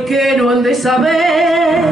porque no han de saber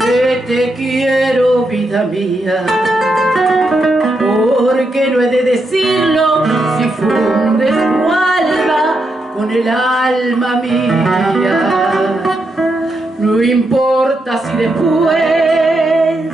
que te quiero, vida mía. Porque no he de decirlo si fundes tu alma con el alma mía. No importa si después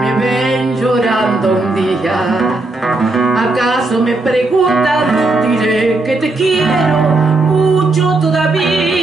me ven llorando un día. ¿Acaso me preguntan? Diré que te quiero mucho todavía.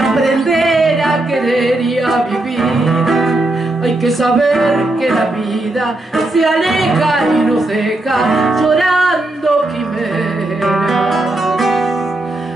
Aprender a querer y a vivir. Hay que saber que la vida se aleja y nos deja llorando quimeras.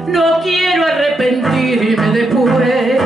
No quiero arrepentirme después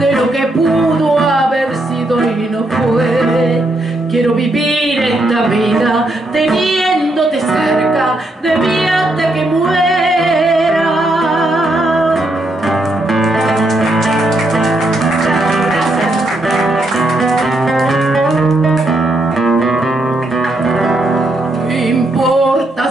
de lo que pudo haber sido y no fue. Quiero vivir esta vida teniéndote cerca de mí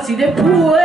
si después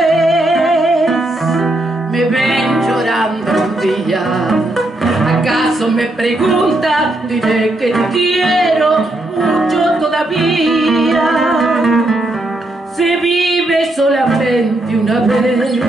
me ven llorando un día. ¿Acaso me preguntan? Diré que te quiero mucho todavía. Se vive solamente una vez.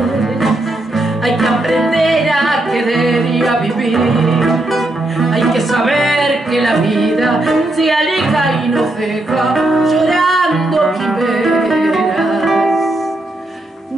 Hay que aprender a querer y a vivir. Hay que saber que la vida se aleja y nos deja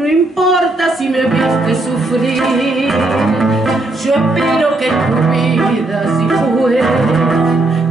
No importa si me viste sufrir, yo espero que tu vida si fue.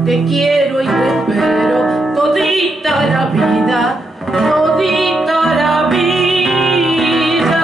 Te quiero y te espero todita la vida, todita la vida.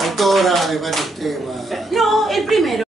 Autora de varios temas.